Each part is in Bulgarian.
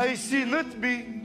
А и синът ми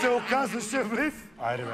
се оказа шевлив. Айде, бе.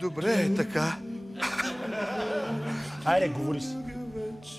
Добре е така. Айде, говори си.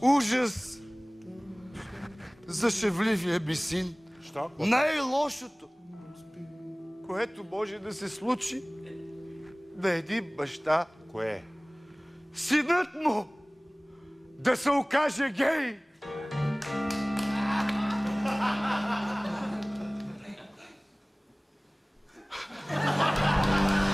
Ужас за шевливия ми син. Що? Най-лошото, което може да се случи на един баща, Кое е? синът му да се окаже гей.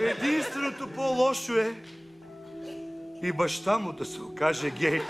Единственото по-лошо е и баща му да се окаже гей.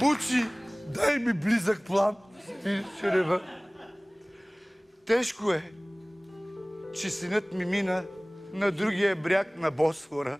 Бучи, дай ми близък план. И ще рева. Тежко е, че синът ми мина на другия бряг на Босфора.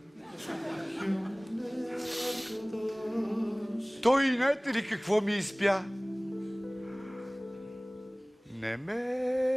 Той знаете ли какво ми изпя? Не ме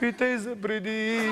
питай за преди.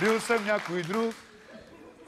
Бил съм някой друг,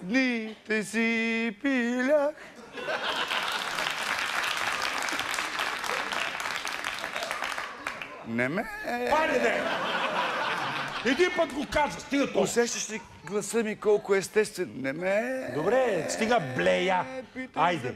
дните си пилях. Не ме... Айде, де! Един път го каза, стига то. Усещаш ли гласа ми колко естествен? Не ме... Добре, стига блея. питай Айде.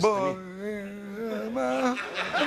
Бога,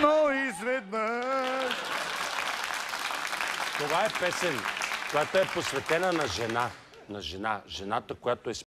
но изведнъж. Това е песен, която е посветена на жена. На жена. Жената, която е